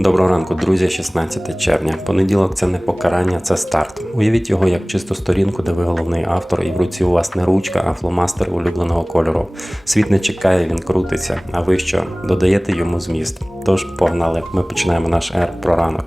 Доброго ранку, друзі, 16 червня. Понеділок це не покарання, це старт. Уявіть його як чисту сторінку, де ви головний автор, і в руці у вас не ручка, а фломастер улюбленого кольору. Світ не чекає, він крутиться. А ви що? Додаєте йому зміст. Тож погнали, ми починаємо наш ер про ранок.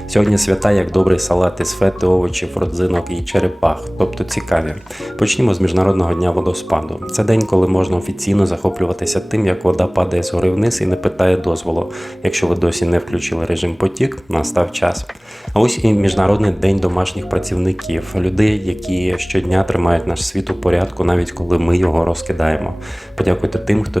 Сьогодні свята як добрий салат із фети, овочів, родзинок і черепах, тобто цікаві. Почнімо з Міжнародного дня водоспаду. Це день, коли можна офіційно захоплюватися тим, як вода падає згори вниз і не питає дозволу. Якщо ви досі не включили режим потік, настав час. А ось і Міжнародний день домашніх працівників, людей, які щодня тримають наш світ у порядку, навіть коли ми його розкидаємо. Подякуйте тим, хто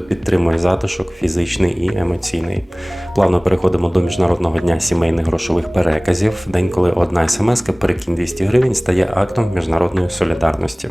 підтримує затишок фізичний і емоційний. Плавно переходимо до Міжнародного дня сімейних грошових переказів, день, коли одна смс перекинь 200 гривень стає актом міжнародної солідарності.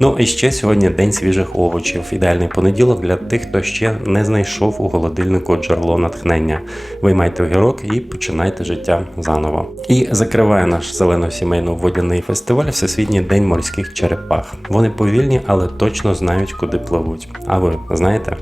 Ну і ще сьогодні день свіжих овочів. Ідеальний понеділок для тих, хто ще не знайшов у холодильнику джерело натхнення. Виймайте огірок і починайте життя заново. І закриває наш зелено-сімейно-водяний фестиваль Всесвітній день морських черепах. Вони повільні, але точно знають, куди пливуть. А ви знаєте?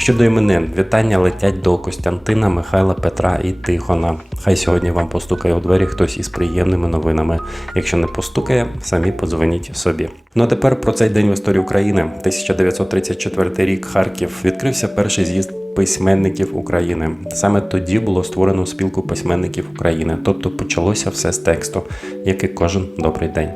Щодо іменин, вітання летять до Костянтина, Михайла, Петра і Тихона. Хай сьогодні вам постукає у двері хтось із приємними новинами. Якщо не постукає, самі подзвоніть собі. Ну а тепер про цей день в історії України. 1934 рік Харків відкрився перший з'їзд письменників України. Саме тоді було створено спілку письменників України, тобто почалося все з тексту, як і кожен добрий день.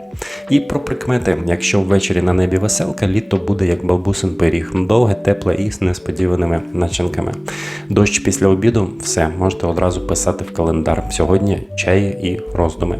І про прикмети: якщо ввечері на небі веселка, літо буде як бабусин пиріг, довге, тепле і з несподіваними начинками. Дощ після обіду, все можете одразу писати в календар. Сьогодні чаї і роздуми.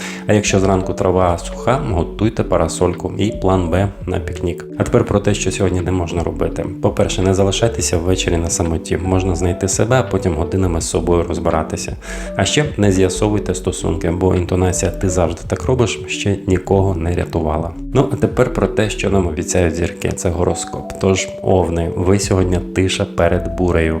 А якщо зранку трава суха, готуйте парасольку і план Б на пікнік. А тепер про те, що сьогодні не можна робити. По-перше, не залишайтеся ввечері на самоті. Можна знайти себе, а потім годинами з собою розбиратися. А ще не з'ясовуйте стосунки, бо інтонація ти завжди так робиш ще нікого не рятувала. Ну а тепер про те, що нам обіцяють зірки, це гороскоп. Тож, овни, ви сьогодні тиша перед бурею.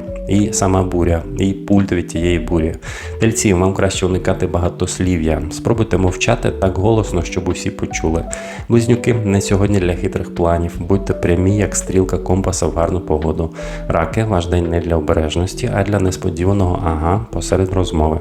І сама буря, і пульт від тієї бурі. Тельці, вам краще уникати багатослів'я. Спробуйте мовчати так голосно, щоб усі почули. Близнюки не сьогодні для хитрих планів. Будьте прямі, як стрілка компаса в гарну погоду. Раки, ваш день не для обережності, а для несподіваного ага посеред розмови.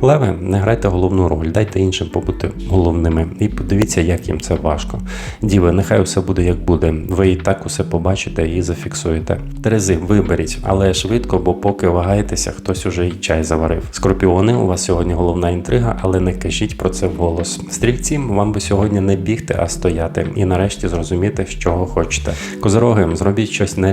Леви, не грайте головну роль, дайте іншим побути головними. І подивіться, як їм це важко. Діви, нехай усе буде як буде. Ви і так усе побачите і зафіксуєте. Терези, виберіть, але швидко, бо поки вагаєтеся, хтось уже і чай заварив. Скорпіони, у вас сьогодні головна інтрига, але не кажіть про це вголос. Стрільці, вам би сьогодні не бігти, а стояти, і нарешті зрозуміти, чого хочете. Козороги, зробіть щось не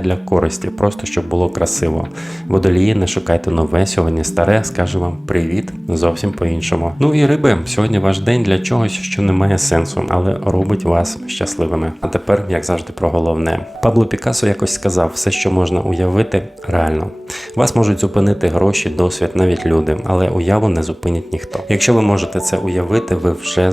для користі, просто щоб було красиво. Водолії, не шукайте нове, сьогодні старе, скаже вам привіт зовсім по-іншому. Ну і риби, сьогодні ваш день для чогось, що не має сенсу, але робить вас щасливими. А тепер, як завжди, про головне. Пабло Пікассо якось сказав: все, що можна уявити, реально. Вас можуть зупинити гроші, досвід, навіть люди, але уяву не зупинить ніхто. Якщо ви можете це уявити, ви вже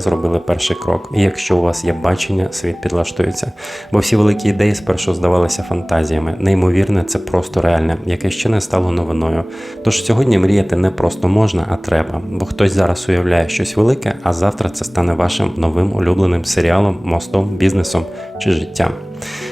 зробили перший крок. І якщо у вас є бачення, світ підлаштується. Бо всі великі ідеї спершу здавалися фантазіями. Неймовірне, це просто реальне, яке ще не стало новиною. Тож сьогодні мріяти не просто можна, а треба. Бо хтось зараз уявляє щось велике, а завтра це стане вашим новим улюбленим серіалом, мостом, бізнесом чи життям.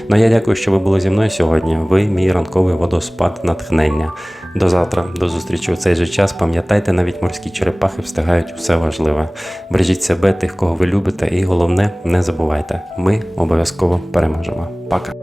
Ну а я дякую, що ви були зі мною сьогодні. Ви мій ранковий водоспад натхнення. До завтра, до зустрічі у цей же час. Пам'ятайте, навіть морські черепахи встигають усе важливе. Бережіть себе, тих, кого ви любите, і головне, не забувайте, ми обов'язково переможемо. Пока!